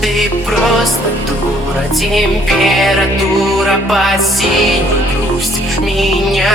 Ты просто дура, Температура по синей грусть. Меня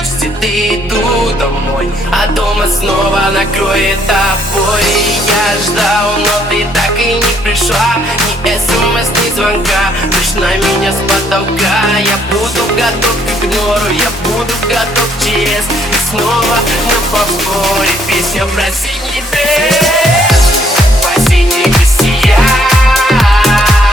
отпустит иду домой А дома снова накроет тобой. Я ждал, но ты так и не пришла. Ни смс, эм ни звонка Лишь на меня с потолка. Я буду готов к игнору Я буду готов через И снова на повторе. Песня про синий день